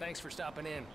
Thanks for stopping in.